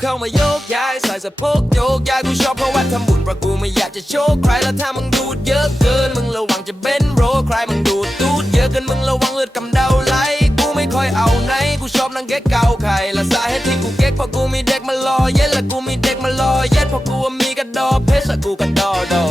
เข้ามาโยกย้ายใส่สะโพกโยกย้ายกูชอบเพราะว่าทำบุญเพระกูไม่อยากจะโชคใครแล้วถ้ามึงดูดเยอะเกินมึงระวังจะเป็นโรคใครมึงดูดตูดเยอะเกินมึงระวังเลือดกำเดาไหลกูไม่ค่อยเอาไหนกูชอบนั่งเก๊กเกาไข่ละสาเหตุที่กูเก๊กเพราะกูมีเด็กมารอเย็ดละกูมีเด็กมารอเย็ดเพราะกูมีกระดอเพชรละกูกระดอดอ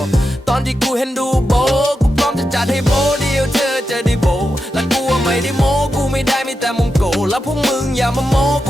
ตอนที่กูเห็นดูโบกูพร้อมจะจัดให้โบเดียวเธอจะได้โบและกูว่าไม่ได้โมกูไม่ได้มีแต่มงโกแล้วพวกมึงอย่ามาโมก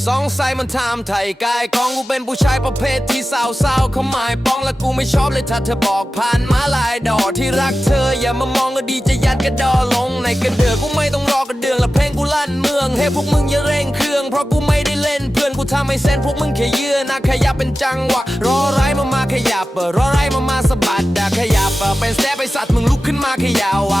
สอกสองไซมันทำไทยกายกองกูเป็นผู้ชายประเภทที่สาวสาวเขาหมายป้องและกูไม่ชอบเลยถ้าเธอบอกผ่านมาลายดอกที่รักเธอ อย่ามามองก็ดีจะยัดกระดอลงในกระเดือกกูไม่ต้องรอกระเดืองและเพลงกูลั่นเมืองให้พวกมึงอย่าเร่งเครื่องเพราะกูไม่ได้เล่นเพื่อนกูทำให้เส้นพวกมึงแค่เยื่อนะขยับเป็นจังหวะรอไรมามาขยับเอรอไรมามาสะบัดดาขยับเป็นแซบไปสัตว์มึงลุกขึ้นมาขยาวอะ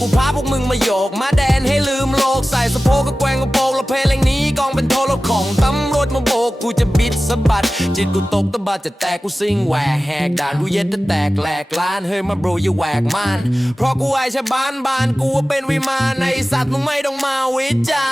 กูพาพวกมึงมาโยกมา กกูจะบิดสะบัด จิตกูตกตะบัดจะแตกกูซิงแหวกแหกด่านกูเย็ดจะแตกแหลกล้านเฮ้ยมาโบรอย่าแหวกมันเพราะกูไอชะบานบานกูเป็นวิมานในสัตว์มึงไม่ต้องมาวิจา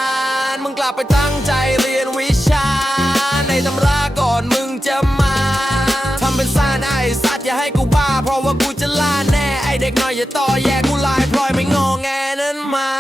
รณ์มึงกลับไปตั้งใจเรียนวิชา ในตำราก่อนมึงจะมาทำเป็นซ่านไอสัตว์อย่าให้กูบ้า เพราะว่ากูจะล่าแน่ไอเด็กน้อยอย่าต่อแย่กูลายพลอยไม่งอแงนั้นมา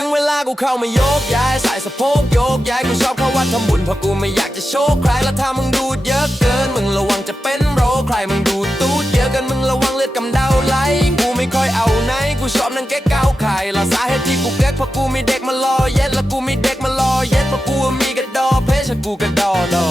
ถึงเวลากูเข้ามาโยกย้ายใส่สะโพกโยกย้ายกูชอบเข้าวัดทำบุญเพราะกูไม่อยากจะโชคใครแล้วถ้ามึงดูดเยอะเกิน มึงระวังจะเป็นโรคใครมึงดูดตูดเยอะเกินมึงระวังเลือดกำเดาไหลกูไม่ค่อยเอาไหนกูชอบนั่งแก้เก้าไข่ละสาเหตุที่กูเก๊กเพราะกูมีเด็กมารอเย็ดและกูมีเด็กมารอเย็ดเพราะกูมีกระดอเพชรกูกระดอดอ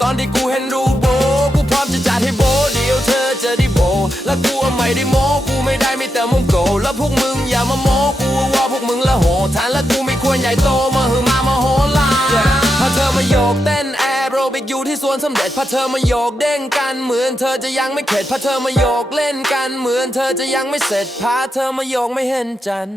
ตอนที่กูเห็นรูโบกูพร้อมจะจัดให้โบเดียวเธอจะได้โบและกูไม่ได้โมกูไม่ได้มีแต่มงโกแล้วพวกมึงอย่ามาโมกูว่าพวกมึงละโห ดทานและกูไม่ควรใหญ่โตมาหือมามาโหลานพาเธอมาโยกเต้นแอโรบิกอยู่ที่สวนสำเร็จพาเธอมาโยกเด้งกันเหมือนเธอจะยังไม่เข็ดพาเธอมาโยกเล่นกันเหมือนเธอจะยังไม่เสร็จพาเธอมาโยกไม่เห็นจัน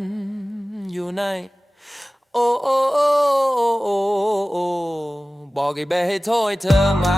อยู่ในโอ้โอ้โอ้โอ้โอ้โอ้บอกไอ้เบให้โทษเธอมา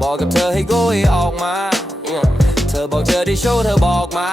บอกกับเธอให้โกยออกมา เธอบอกเธอได้โชว์เธอบอกมา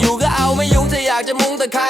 อยู่ก็เอาไม่ยุ่งเธออยากจะมุงแต่ใคร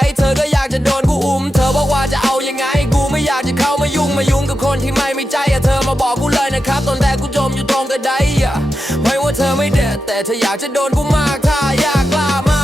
คนที่ไม่มีใจอะเธอมาบอกกูเลยนะครับตอนแรกกูจมอยู่ตรงกระไดอะไม่ว่าเธอไม่เด็ดแต่เธออยากจะโดนกูมากถ้าอยากกล้ามา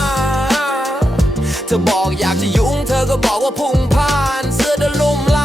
เธอบอกอยากจะยุ่งเธอก็บอกว่าพุ่งผ่านเสื้อเดนลุ่มลา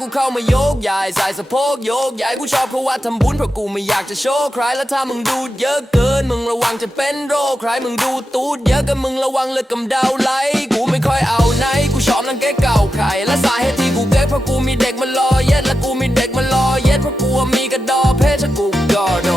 กูเข้ามาโยกย้ายใส่สะโพกโยกย้ายกูชอบเพราะว่าทำบุญเพราะกูไม่อยากจะโชว์ใครแล้วถ้ามึงดูดเยอะเกิน มึงระวังจะเป็นโรคใครมึงดูตูดเยอะกันมึงระวังเลือดกำเดาไหลกูไม่ค่อยเอาไหนกูชอบนั่งแก้เก่าไข่และสาเหตุที่กูเก๊กเพราะกูมีเด็กมารอเย็ดและกูมีเด็กมารอเย็ดเพราะกูมีกระดอเพชรกูกอโด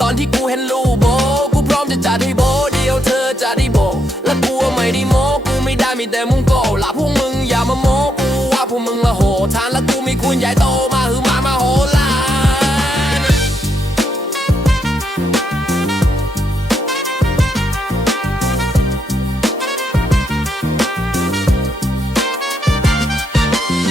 ตอนที่กูเห็นลูโบกูพร้อมจะจัดให้โบเดียวเธอจะได้โบและกูไม่ได้โมกูไม่ได้มีแต่มุงโกละพวกมึงอย่ามาโมกู คุณใหญ่โตมาหือมามาโห